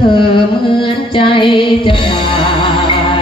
เธอเหมือนใจจะขา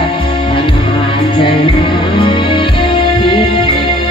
ดมานานใจนะคิด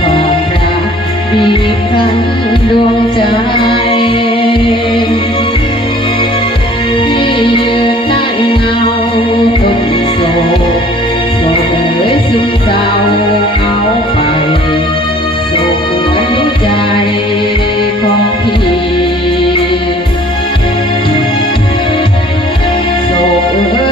ความรักบีบคั้นดวงใจที่ยืนในเงาคนโศกโศกซึมเศร้เอาไป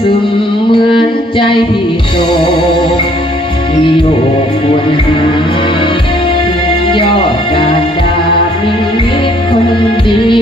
ซึมเหมือนใจพี่โศกมีโยกควรหาถึงยอดการดาบมีมิตรคนดี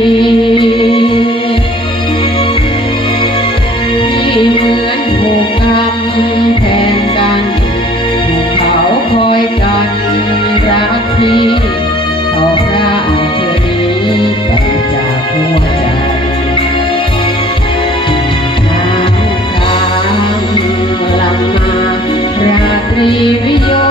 รีวิโย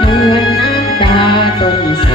เหมือนน้ำตาต้นโศ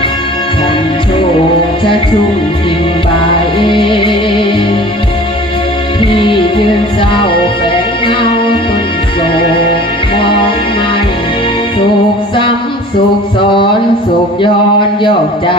กฉันโชคจะชุ่มกิ่งใบเองพี่ยืนเศร้าแฝงเงาต้นโศกมองไม่โศกซ้ำโศกซ้อนโศกย้อนยอกใจ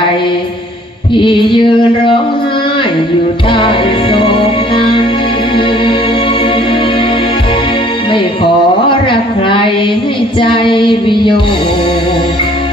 พี่ยืนร้องไห้อยู่ใต้โศก ใจวิโย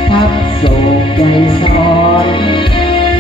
ทับโศกใจซ้อน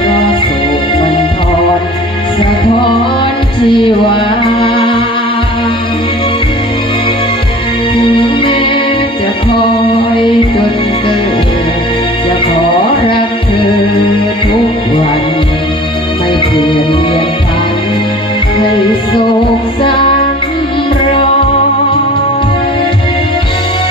เพราะโศกมันทอนสะท้อนชีว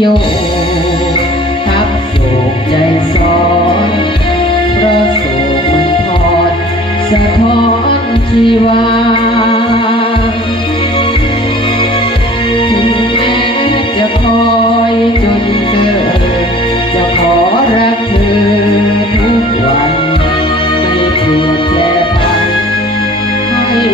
โยทับโศกใจซ้อนเพราะโศกมันทอดสะท้อนชีวา